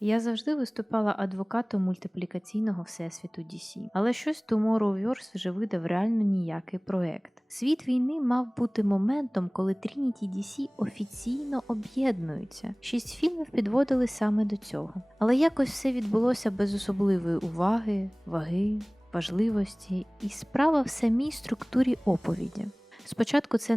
Я завжди виступала адвокатом мультиплікаційного всесвіту DC, але щось Tomorrowverse вже видав реально ніякий проект. Світ війни мав бути моментом, коли Trinity DC офіційно об'єднуються. Шість фільмів підводили саме до цього. Але якось все відбулося без особливої уваги, ваги, важливості, і справа в самій структурі оповіді. Спочатку це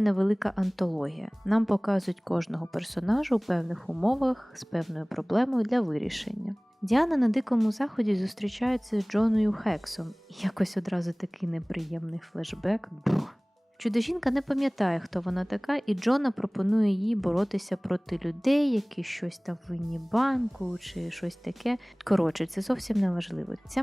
невелика антологія. Нам показують кожного персонажа у певних умовах з певною проблемою для вирішення. Діана на дикому заході зустрічається з Джоною Хексом, якось одразу такий неприємний флешбек. Бух. Чудо-жінка не пам'ятає, хто вона така, і Джона пропонує їй боротися проти людей, які щось там винні банку чи щось таке. Коротше, це зовсім не важливо. Ця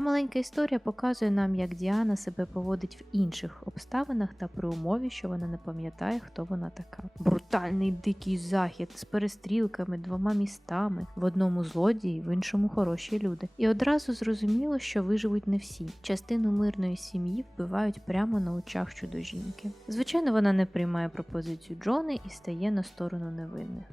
маленька історія показує нам, як Діана себе поводить в інших обставинах та при умові, що вона не пам'ятає, хто вона така. Брутальний дикий захід з перестрілками, двома містами, в одному злодії, в іншому хороші люди. І одразу зрозуміло, що виживуть не всі. Частину мирної сім'ї вбивають прямо на очах чудо-жінки. Звичайно, вона не приймає пропозицію Джони і стає на сторону невинних.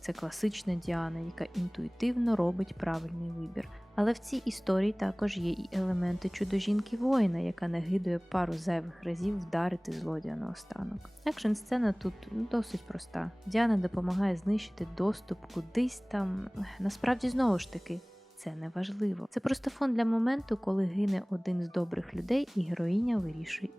Це класична Діана, яка інтуїтивно робить правильний вибір. Але в цій історії також є і елементи чудо-жінки воїна, яка нагидує пару зайвих разів вдарити злодія наостанок. Екшн сцена тут досить проста. Діана допомагає знищити доступ кудись там. Насправді знову ж таки. Це не важливо. Це просто фон для моменту, коли гине один з добрих людей, і героїня вирішує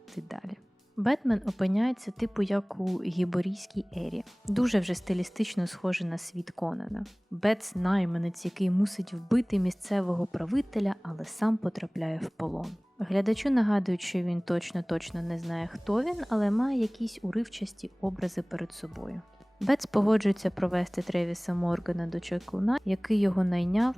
йти далі. Бетмен опиняється типу як у гіборійській ері, дуже вже стилістично схожий на світ Конана. Бетс найманець, який мусить вбити місцевого правителя, але сам потрапляє в полон. Глядачу нагадують, що він точно точно не знає, хто він, але має якісь уривчасті образи перед собою. Бетс погоджується провести Тревіса Моргана до чаклуна, який його найняв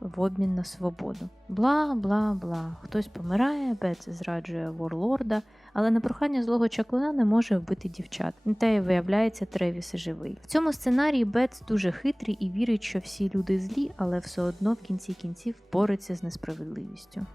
в обмін на свободу. Бла бла бла. Хтось помирає, Бетс зраджує Ворлорда, але на прохання злого чаклуна не може вбити дівчат. Та й виявляється, Тревіс живий. В цьому сценарії Бетс дуже хитрий і вірить, що всі люди злі, але все одно в кінці кінців бореться з несправедливістю.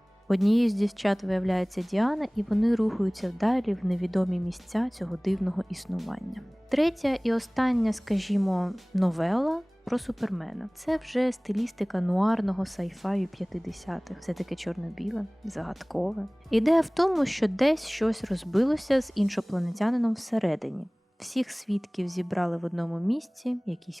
Однією з дівчат виявляється Діана, і вони рухаються вдалі в невідомі місця цього дивного існування. Третя і остання, скажімо, новела про супермена. Це вже стилістика нуарного сайфаю 50-х, все таке чорно-біле, загадкове. Ідея в тому, що десь щось розбилося з іншопланетянином всередині. Всіх свідків зібрали в одному місці, якійсь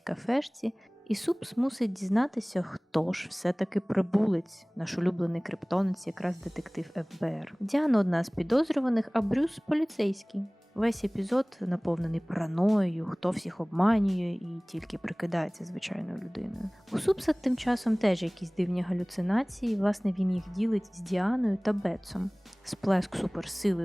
кафешці, і Супс мусить дізнатися, хто ж все-таки прибулець, наш улюблений криптонець, якраз детектив ФБР. Діана одна з підозрюваних, а Брюс поліцейський. Весь епізод наповнений параноєю, хто всіх обманює і тільки прикидається звичайною людиною. У Супса тим часом теж якісь дивні галюцинації, власне, він їх ділить з Діаною та Бетсом. Сплеск суперсили,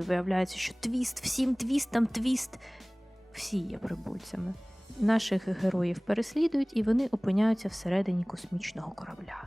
виявляється, що твіст, всім твістам твіст. Всі є прибульцями. Наших героїв переслідують і вони опиняються всередині космічного корабля.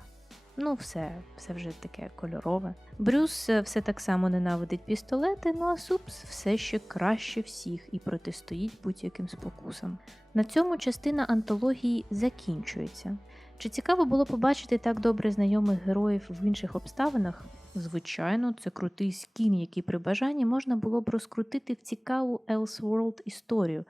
Ну, все, все вже таке кольорове. Брюс е, все так само ненавидить пістолети, ну а Супс все ще краще всіх і протистоїть будь-яким спокусам. На цьому частина антології закінчується. Чи цікаво було побачити так добре знайомих героїв в інших обставинах? Звичайно, це крутий скін, який при бажанні можна було б розкрутити в цікаву Elseworld історію.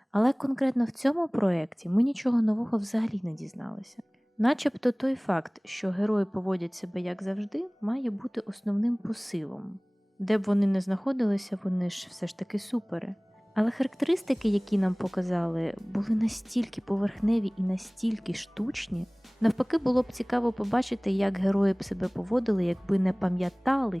Але конкретно в цьому проєкті ми нічого нового взагалі не дізналися. Начебто той факт, що герої поводять себе як завжди, має бути основним посилом. Де б вони не знаходилися, вони ж все ж таки супери. Але характеристики, які нам показали, були настільки поверхневі і настільки штучні. Навпаки, було б цікаво побачити, як герої б себе поводили, якби не пам'ятали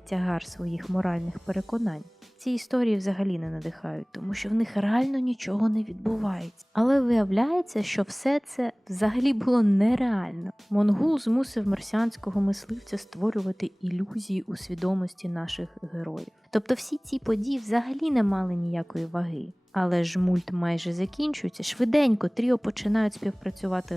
тягар своїх моральних переконань. Ці історії взагалі не надихають, тому що в них реально нічого не відбувається. Але виявляється, що все це взагалі було нереально. Монгул змусив марсіанського мисливця створювати ілюзії у свідомості наших героїв. Тобто всі ці події взагалі не мали ніякої ваги. Але ж мульт майже закінчується. Швиденько Тріо починають співпрацювати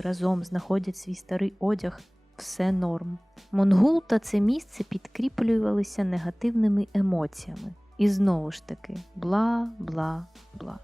разом, знаходять свій старий одяг. Все норм. Монгул та це місце підкріплювалися негативними емоціями. І знову ж таки, бла, бла, бла.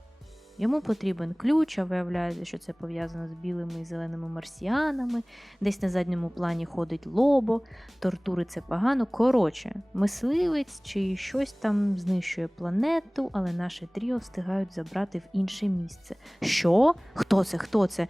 Йому потрібен ключ, а виявляється, що це пов'язано з білими і зеленими марсіанами. Десь на задньому плані ходить лобо, тортури це погано. Коротше, мисливець чи щось там знищує планету, але наше тріо встигають забрати в інше місце. Що? Хто це? Хто це?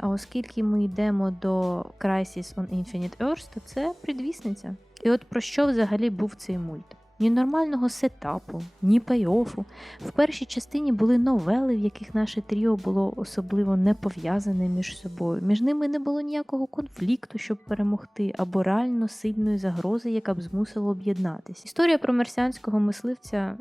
А оскільки ми йдемо до Crisis on Infinite Earth, то це предвісниця. І от про що взагалі був цей мульт? Ні нормального сетапу, ні пейофу. В першій частині були новели, в яких наше тріо було особливо не пов'язане між собою. Між ними не було ніякого конфлікту, щоб перемогти, або реально сильної загрози, яка б змусила об'єднатися. Історія про мерсіанського мисливця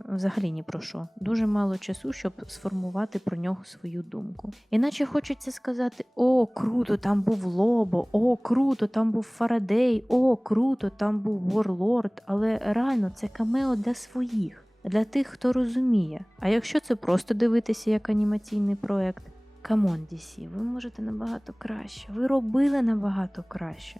взагалі ні про що. Дуже мало часу, щоб сформувати про нього свою думку. Іначе хочеться сказати: о, круто, там був Лобо, о, круто, там був Фарадей, о, круто, там був Ворлорд, але реально це камео для своїх, для тих, хто розуміє. А якщо це просто дивитися як анімаційний проект, камон, DC, ви можете набагато краще. Ви робили набагато краще.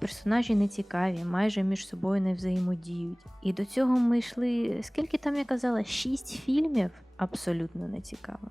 Персонажі не цікаві, майже між собою не взаємодіють. І до цього ми йшли, скільки там я казала, шість фільмів абсолютно не цікаво.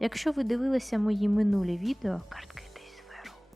Якщо ви дивилися мої минулі відео, картки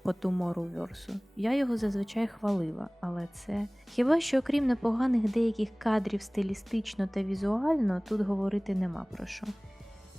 по Tomorrowverse, я його зазвичай хвалила, але це хіба що окрім непоганих деяких кадрів стилістично та візуально, тут говорити нема про що.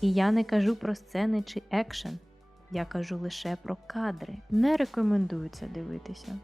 І я не кажу про сцени чи екшен, я кажу лише про кадри. Не рекомендую це дивитися.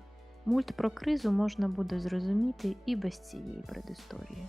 Мульт про кризу можна буде зрозуміти і без цієї предісторії.